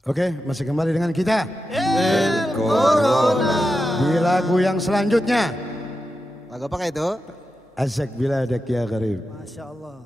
Oke, masih kembali dengan kita El Corona. di lagu yang selanjutnya. Lagu apa itu? Azak bila ada kia garib. Masya Allah.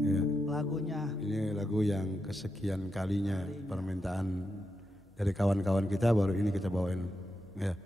Ya, Lagunya ini lagu yang kesekian kalinya permintaan dari kawan-kawan kita baru ini kita bawain. Ya.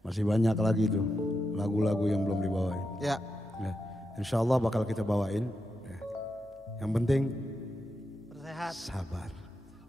Masih banyak lagi tuh lagu-lagu yang belum dibawain. Ya. Ya. Insya Allah bakal kita bawain. Ya. Yang penting bersehat, sabar,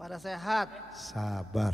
pada sehat. sabar.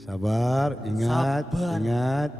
Sabar, ingat, Sabar. ingat.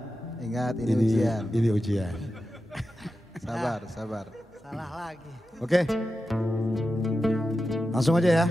Ingat ini, Ini ujian. ini ujian. Sabar, sabar. Salah lagi. Oke. Langsung aja ya.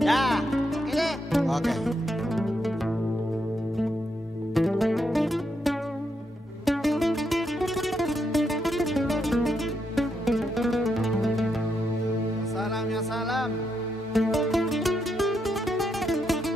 Ya, oke deh. Oke. Salam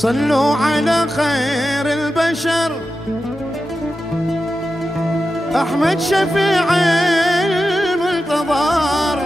صلوا على خير البشر. أحمد شفيع المنتظر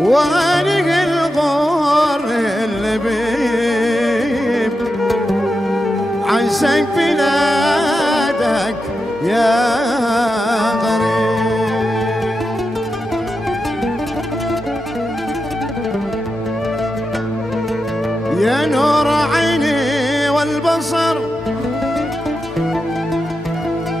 وآله الغور اللبيب عزك بلادك يا غريب يا نور عيني والبصر.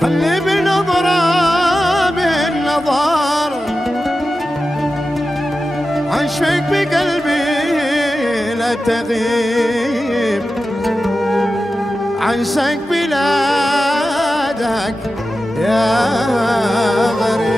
خلي بنظرة بالنظر. عشقك بقلبي لا تغيب. عشق بلادك يا غريب.